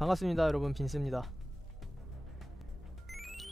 반갑습니다 여러분 빈스입니다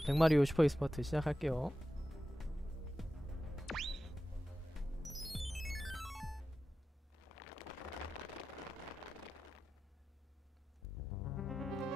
백마리오 super expert 시작할게요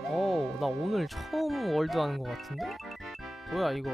어우 나 오늘 처음 World 하는 것 같은데? 뭐야 이거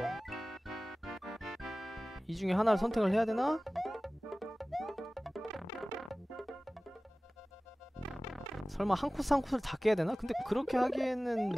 이 중에 하나를 선택을 해야 되나? 설마 한 코스 한 코스를 다 깨야 되나? 근데 그렇게 하기에는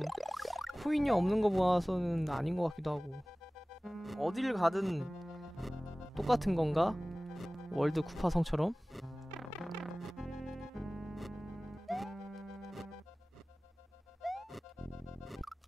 코인이 없는 거 봐서는 아닌 것 같기도 하고 어딜 가든 똑같은 건가? 월드 쿠파성처럼?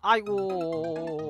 아이고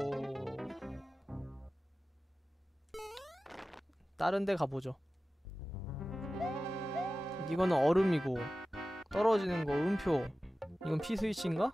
다른 데 가보죠 이거는 얼음이고 떨어지는 거 음표. 이건 P 스위치인가?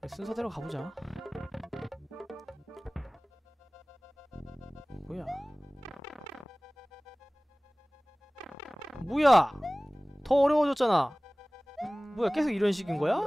네, 순서대로 가보자. 뭐야? 뭐야? 더 어려워졌잖아. 뭐야 계속 이런 식인 거야?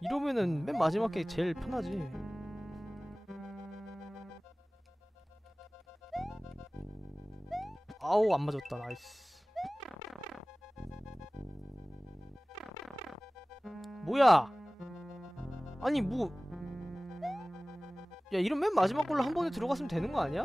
이러면은 맨 마지막 게 제일 편하지 아우 안 맞았다. nice. 뭐야? 아니 뭐. 야 이런 맨 마지막 걸로 한 번에 들어갔으면 되는 거 아니야?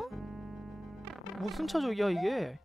뭐 순차적이야 이게?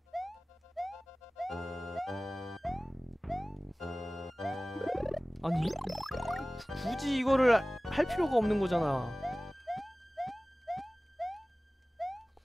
아니 구- 굳이 이거를 할 필요가 없는 거잖아.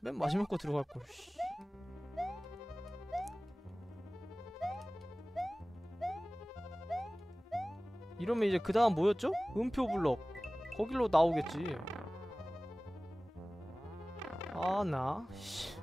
맨 마지막 거 들어갈 걸 이러면 이제 그 다음 뭐였죠? 음표 블럭. 거길로 나오겠지. 아나. 씨.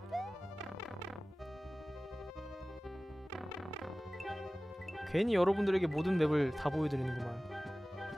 괜히 여러분들에게 모든 맵을 다 보여드리는구만.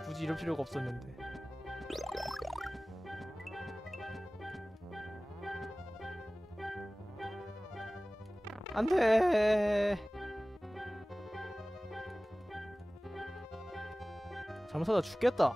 굳이 이럴 필요가 없었는데. 안돼 잘못하다 죽겠다.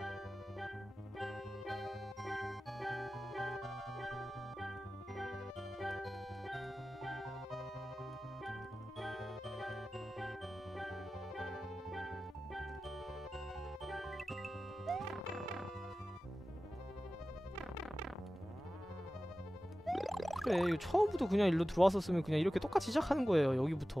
그래 이거 처음부터 그냥 일로 들어왔었으면 그냥 이렇게 똑같이 시작하는 거예요 여기부터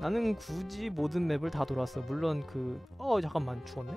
나는 굳이 모든 맵을 다 돌았어. 물론 그... 어 잠깐만 죽었네?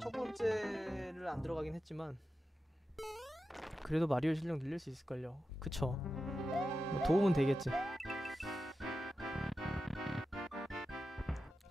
첫 번째를 안 들어가긴 했지만. 그래도 마리오 실력 늘릴 수 있을걸요. 그쵸? 뭐 도움은 되겠지.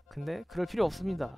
근데 그럴 필요 없습니다.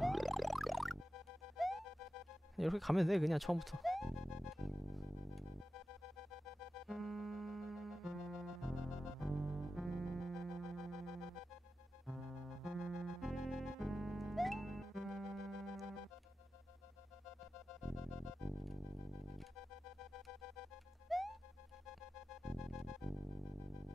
이렇게 가면 돼 그냥 처음부터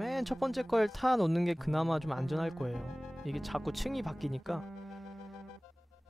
맨 첫 번째 걸 타 놓는 게 그나마 좀 안전할 거예요. 이게 자꾸 층이 바뀌니까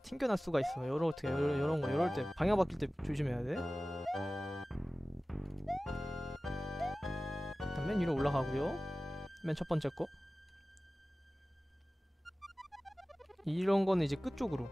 튕겨날 수가 있어. 요런 어떻게 요런 요런 거 요럴 때 방향 바뀔 때 조심해야 돼. 일단 맨 위로 올라가고요. 맨 첫 번째 거. 이런 거는 이제 끝 쪽으로.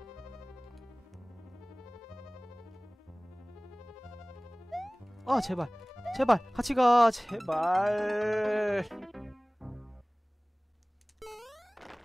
아 제발 제발 같이 가 제발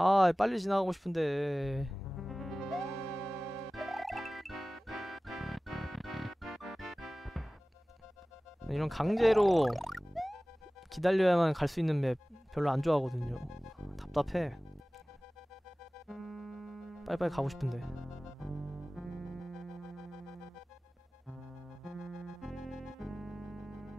아 빨리 지나가고 싶은데. 이런 강제로 기다려야만 갈 수 있는 맵 별로 안 좋아하거든요. 답답해. 빨리빨리 가고 싶은데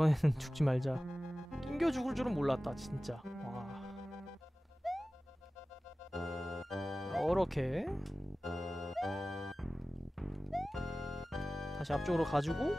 이번에는 죽지 말자. 낑겨 죽을 줄은 몰랐다 진짜. 와. 이렇게. 다시 앞쪽으로 가지고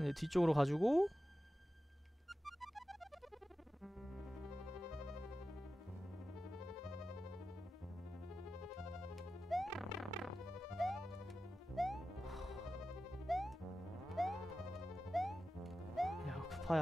네, 뒤쪽으로 가지고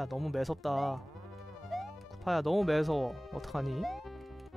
너무 매섭다. 쿠파야 너무 매서워. 어떡하니?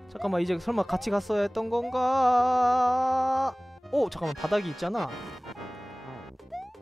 잠깐만 이제 설마 같이 갔어야 했던 건가? 오 잠깐만 바닥이 있잖아.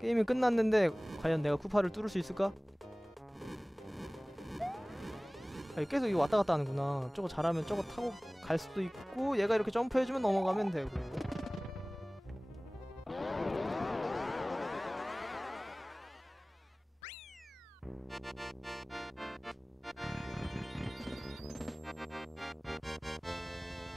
게임이 끝났는데 과연 내가 쿠파를 뚫을 수 있을까? 아, 계속 이거 왔다 갔다 하는구나. 저거 잘하면 저거 타고 갈 수도 있고 얘가 이렇게 점프해주면 넘어가면 되고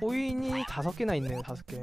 코인이 다섯 개나 있네요 다섯 개.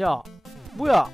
야, 뭐야?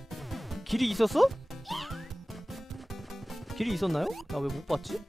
길이 있었어? 길이 있었나요? 나 왜 못 봤지?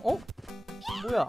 어? 뭐야?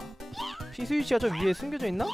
피스위치가 저 위에 숨겨져 있나?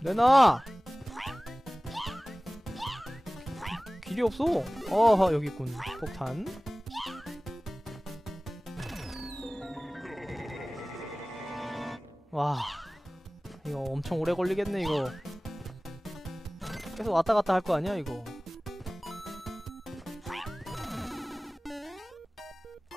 내놔! 길이 없어. 어허 여기 있군. 폭탄. 와 이거 엄청 오래 걸리겠네 이거. 계속 왔다 갔다 할 거 아니야 이거.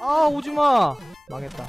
아 오지마. 망했다.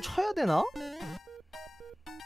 저 뚜껑을 쳐야 되나?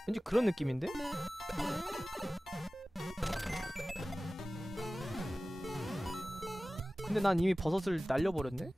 왠지 그런 느낌인데? 근데 난 이미 버섯을 날려버렸네?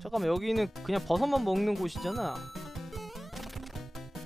잠깐만 여기는 그냥 버섯만 먹는 곳이잖아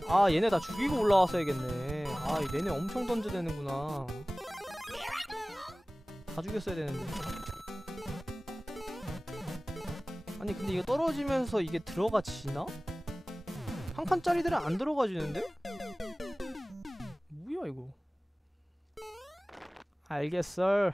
아 얘네 다 죽이고 올라왔어야겠네 아 얘네 엄청 던져대는구나 다 죽였어야 되는데 아니 근데 이거 떨어지면서 이게 들어가 지나? 한 칸짜리들은 안 들어가지는데? 뭐야 이거? 알겠어.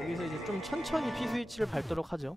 여기서 이제 좀 천천히 피 스위치를 밟도록 하죠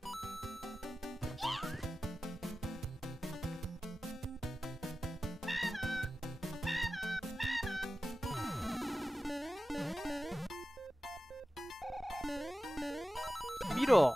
밀어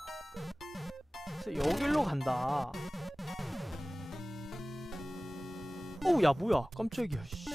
그래서 여길로 간다. 어우 야 뭐야? 깜짝이야 씨.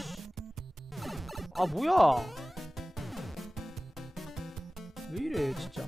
아 뭐야? 왜 이래 진짜?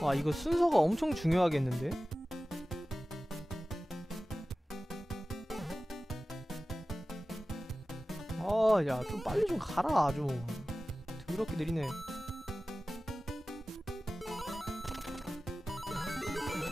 와 이거 순서가 엄청 중요하겠는데? 아 야 좀 빨리 좀 가라 좀. 더럽게 느리네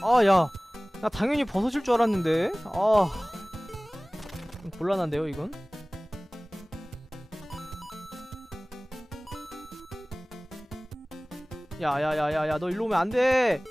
아, 야. 나 당연히 벗어질 줄 알았는데. 아. 좀 곤란한데요, 이건? 야, 야, 야, 야, 야, 너 일로 오면 안 돼.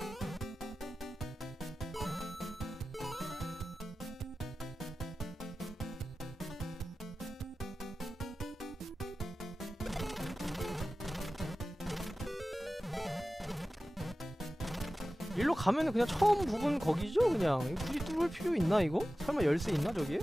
일로 가면은 그냥 처음 부분 거기죠 그냥 굳이 뚫을 필요 있나 이거? 설마 열쇠 있나 저기에?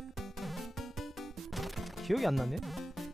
기억이 안 나네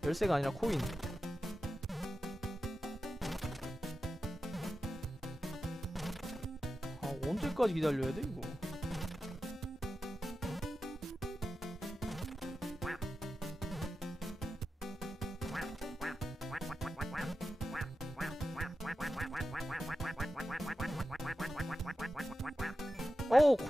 열쇠가 아니라 코인 아 언제까지 기다려야 돼 이거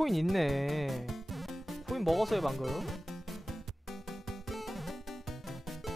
코인 있네. 코인 먹었어요 방금.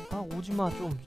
아 오지마 좀.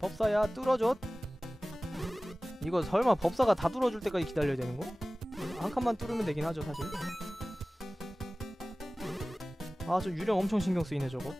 법사야 뚫어줘 이거 설마 법사가 다 뚫어줄 때까지 기다려야 되는 거? 한 칸만 뚫으면 되긴 하죠 사실. 아 저 유령 엄청 신경 쓰이네 저거.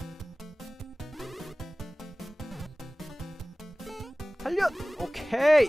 달려! 오케이!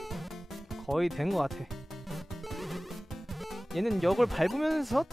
거의 된 것 같아 얘는 역을 밟으면서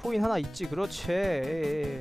코인 하나 있지. 그렇지.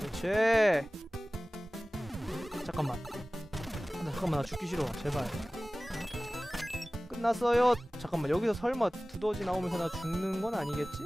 그렇지. 잠깐만. 아, 나 잠깐만. 나 죽기 싫어. 제발. 끝났어요. 잠깐만. 여기서 설마 두더지 나오면서 나 죽는 건 아니겠지?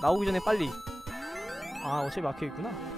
나오기 전에 빨리. 아 어차피 막혀있구나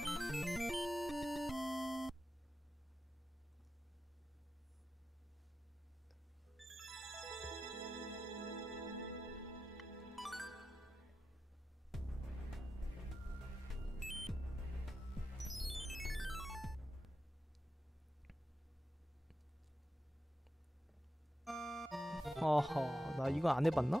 나 이거 안 해봤나?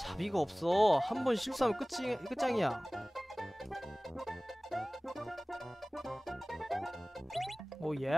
자비가 없어. 한 번 실수하면 끝이, 끝장이야. 오예.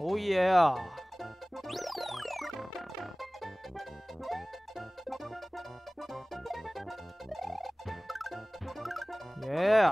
오예 예.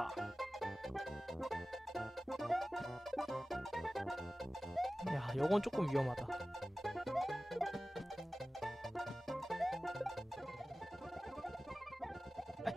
야, 요건 조금 위험하다.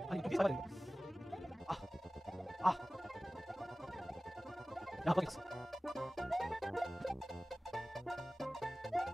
아니, 잡아야 돼. 아, 아. 야, 거기갔어.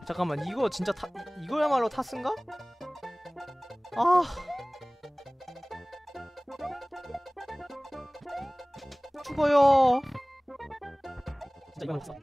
잠깐만, 이거 진짜 타, 이- 이거야말로 타스인가? 아. 죽어요. 진짜 이거 없어.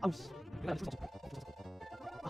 아우 씨. 내가 죽었어. 아.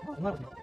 아, 정말 못해.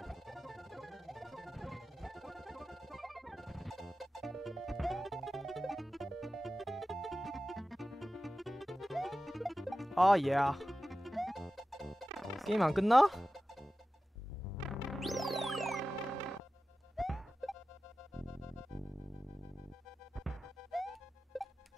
아, 예. 게임 안 끝나?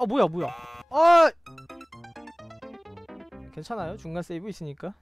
아 뭐야 뭐야? 아! 괜찮아요? 중간 세이브 있으니까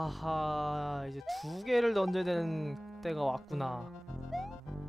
아하 이제 두 개를 던져야 되는 때가 왔구나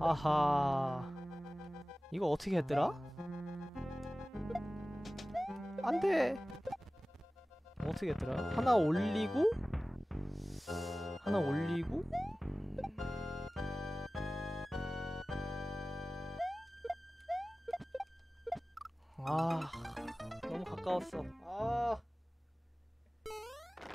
아하 이거 어떻게 했더라? 안돼 어떻게 했더라? 하나 올리고 하나 올리고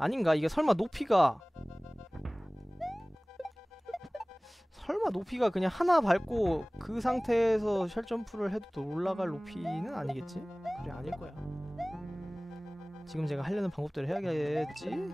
아닌가 이게 설마 높이가 설마 높이가 그냥 하나 밟고 그 상태에서 쉘 점프를 해도 또 올라갈 높이는 아니겠지? 그래 아닐 거야 지금 제가 하려는 방법대로 해야겠지?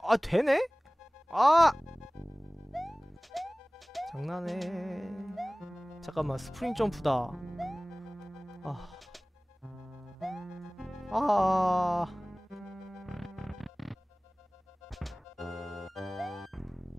아 되네? 아 장난해 잠깐만 스프링 점프다 아. 아.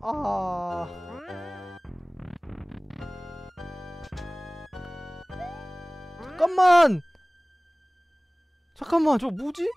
아. 잠깐만. 잠깐만, 저 뭐지?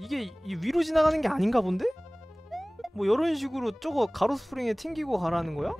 이게 이- 이 위로 지나가는 게 아닌가 본데? 뭐 이런 식으로 저거 가로 스프링에 튕기고 가라는 거야?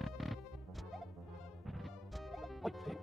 아니, 그래?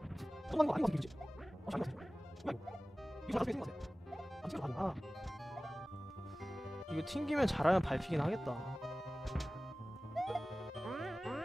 똑같은 거 아닌 것 같은데? 어. 뭐야, 이거? 이거 나중에 튕긴 것 같아. 안 튕겨서 아니야. 이거 튕기면 잘하면 밟히긴 하겠다.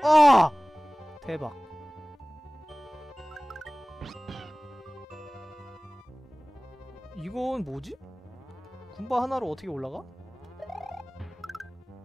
아! 대박. 이건 뭐지? 군바 하나로 어떻게 올라가?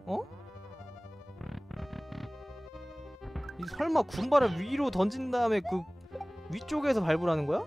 어? 설마 군바를 위로 던진 다음에 그 위쪽에서 밟으라는 거야?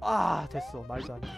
아 됐어 말도 안 돼.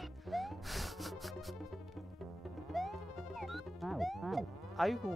아이고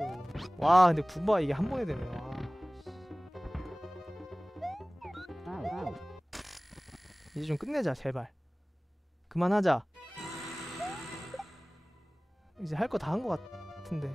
와 근데 군바 이게 한 번에 되네 와. 이제 좀 끝내자 제발 그만하자 이제 할 거 다 한 거 같은데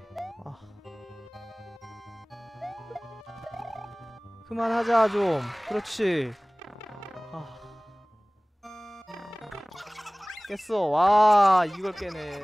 그만하자 좀. 그렇지. 아. 깼어. 와 이걸 깨네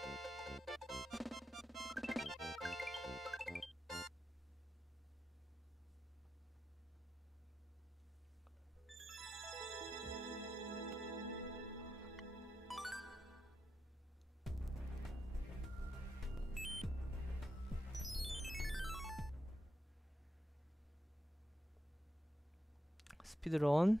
speedrun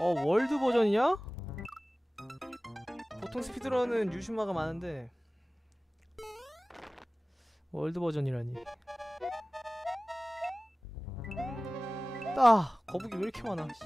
어 World 버전이야? 보통 speedrun은 유슈마가 많은데 World 버전이라니 따 거북이 왜 이렇게 많아 씨.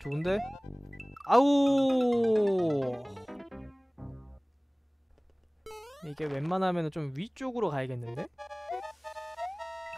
좋은데? 아우 이게 웬만하면 좀 위쪽으로 가야겠는데?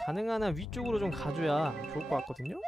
가능한 한 위쪽으로 좀 가줘야 좋을 것 같거든요?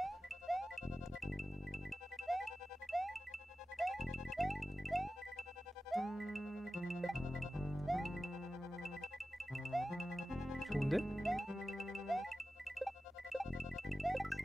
좋은데?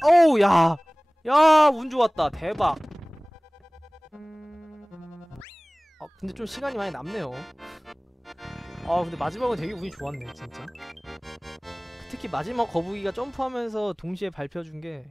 어우 야! 야 운 좋았다 대박 아 근데 좀 시간이 많이 남네요 아 근데 마지막은 되게 운이 좋았네 진짜 특히 마지막 거북이가 점프하면서 동시에 밟혀준 게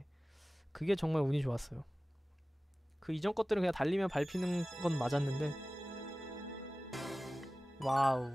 그게 정말 운이 좋았어요 그 이전 것들은 그냥 달리면 밟히는 건 맞았는데 wow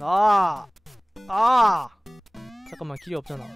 아! 아! 잠깐만 길이 없잖아.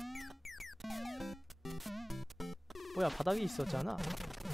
뭐야 바닥이 있었잖아?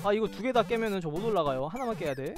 아 이거 두 개 다 깨면은 저 못 올라가요. 하나만 깨야 돼.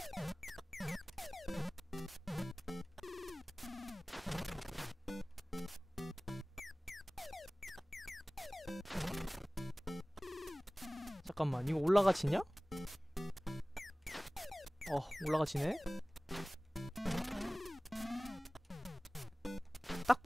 잠깐만 이거 올라가지냐? 어 올라가지네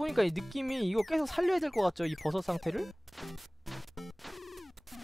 보니까 이 느낌이 이거 계속 살려야 될 것 같죠? 이 버섯 상태를?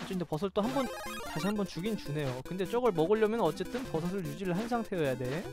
근데 버섯 또 한 번 다시 한 번 주긴 주네요. 근데 저걸 먹으려면 어쨌든 버섯을 유지를 한 상태여야 돼.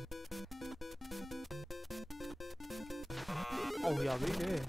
어우 야 왜 이래?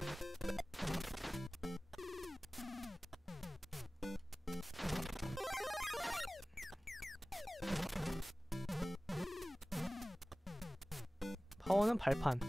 파워는 발판.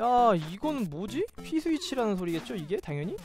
야 이거는 뭐지? P스위치라는 소리겠죠 이게 당연히?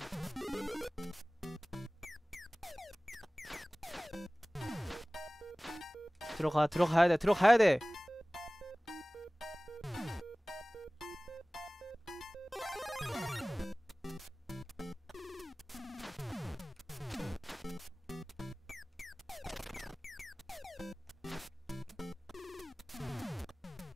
들어가 들어가야 돼 들어가야 돼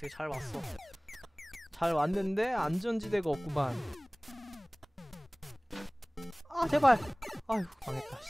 어떻게 잘 왔어 잘 왔는데 안전지대가 없구만 아 제발 아유 망했다 씨.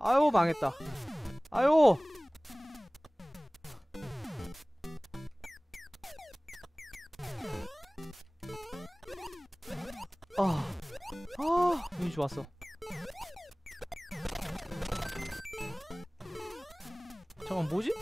아유 망했다 아유 아, 아, 운이 좋았어. 잠깐 뭐지?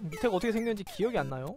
밑에가 어떻게 생겼는지 기억이 안 나요.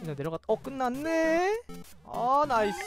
그냥 내려갔. 어 끝났네. 아 나이스.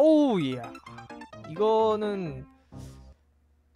오우 예. 이거는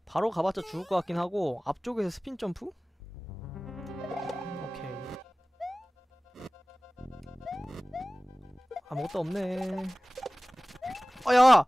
바로 가봤자 죽을 것 같긴 하고 앞쪽에서 스핀 점프? 오케이. 아무것도 없네. 아야!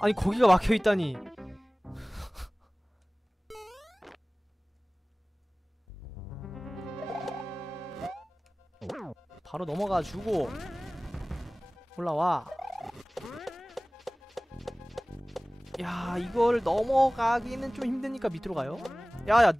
아니 거기가 막혀 있다니. 바로 넘어가 주고 올라와. 야 이걸 넘어가기는 좀 힘드니까 밑으로 가요. 야야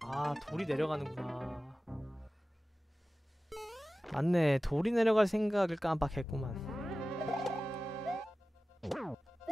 아 돌이 내려가는구나. 맞네 돌이 내려갈 생각을 깜빡했구만.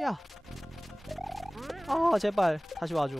야 아 제발 다시 와줘.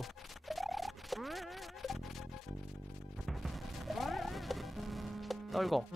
떨고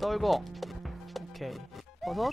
떨고 오케이. 버섯.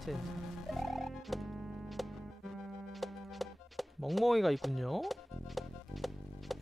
젠 멍멍이가 있군요.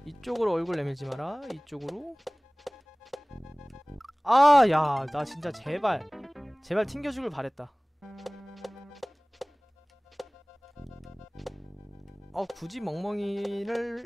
이쪽으로 얼굴 내밀지 마라. 이쪽으로. 아, 야, 나 진짜 제발, 제발 튕겨주길 바랬다. 어, 굳이 멍멍이를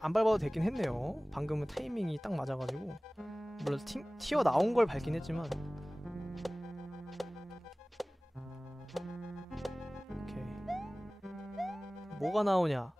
안 밟아도 되긴 했네요. 방금은 타이밍이 딱 맞아가지고. 물론 튕, 튀어 나온 걸 밟긴 했지만. 뭐가 나오냐?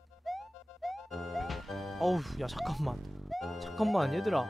어우, 야 잠깐만, 잠깐만 얘들아.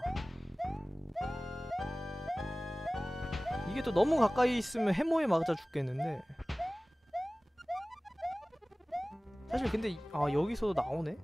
이게 또 너무 가까이 있으면 해모에 맞아 죽겠는데. 사실 근데 이- 아 여기서도 나오네.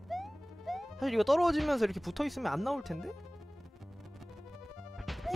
사실 이거 떨어지면서 이렇게 붙어 있으면 안 나올 텐데.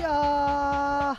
야.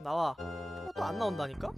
나와. 또 안 나온다니까?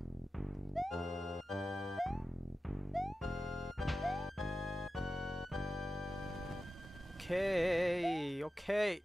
오케이, 오케이.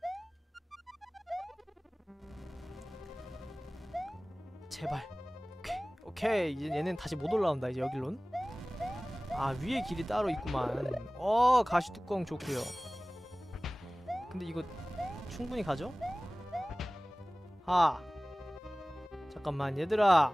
제발. 오케이, 오케이. 이제 얘는 다시 못 올라온다. 이제 여기론. 아 위에 길이 따로 있구만. 어 가시 뚜껑 좋고요. 근데 이거 충분히 가죠? 하. 잠깐만 얘들아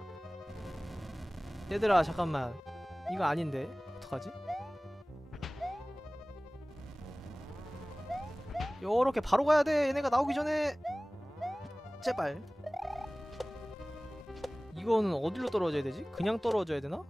얘들아 잠깐만 이거 아닌데 어떡하지? 요렇게 바로 가야 돼 얘네가 나오기 전에 제발 이거는 어디로 떨어져야 되지? 그냥 떨어져야 되나?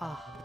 아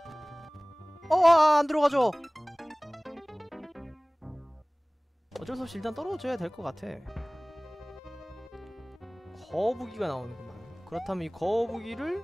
어, 아, 안 들어가죠. 어쩔 수 없이 일단 떨어져야 될 것 같아. 거북이가 나오는구만. 그렇다면 이 거북이를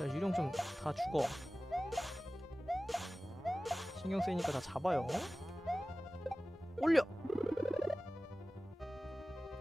야, 유령 좀 다 죽어. 신경 쓰이니까 다 잡아요. 올려.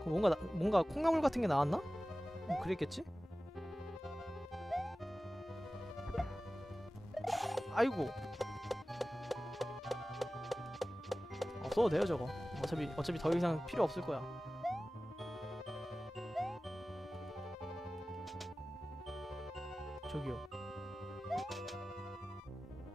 그 뭔가 나, 뭔가 콩나물 같은 게 나왔나? 뭐 그랬겠지? 아이고. 없어도 돼요 저거. 어차피 어차피 더 이상 필요 없을 거야. 저기요.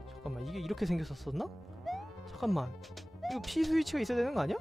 잠깐만 이게 이렇게 생겼었었나? 잠깐만 이거 P 스위치가 있어야 되는 거 아니야?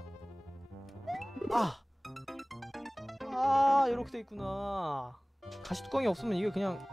아! 아 이렇게 돼 있구나 가시 뚜껑이 없으면 이게 그냥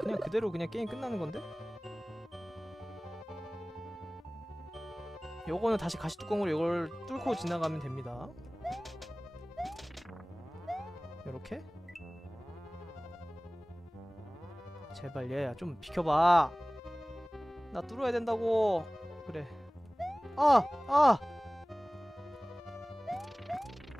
그냥 그대로 그냥 게임 끝나는 건데? 요거는 다시 가시뚜껑으로 이걸 뚫고 지나가면 됩니다 요렇게 제발 얘야 좀 비켜봐 나 뚫어야 된다고 그래 아! 아!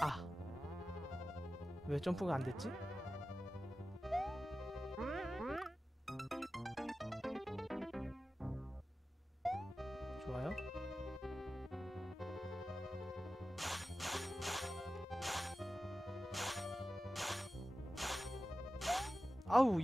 아! 왜 점프가 안 됐지?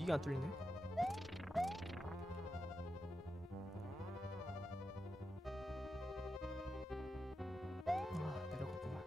이게 안 뚫리네. 아 내려갔구만.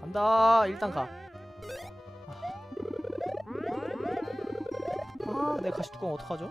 간다. 일단 가. 아, 내 가시 뚜껑 어떡하죠?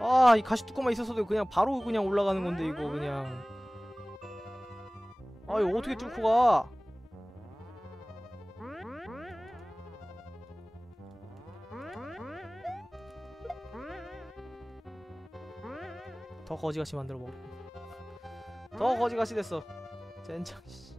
아, 이 가시 뚜껑만 있었어도 그냥 바로 그냥 올라가는 건데 이거 그냥. 아, 이거 어떻게 뚫고 가? 더 거지같이 만들어 버려. 더 거지같이 됐어. 젠장 씨.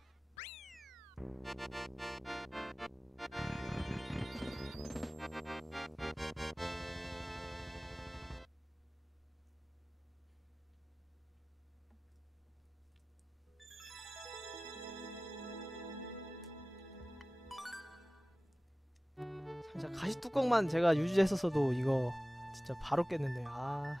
가시 뚜껑만 제가 유지했었어도 이거 진짜 바로 깼는데 아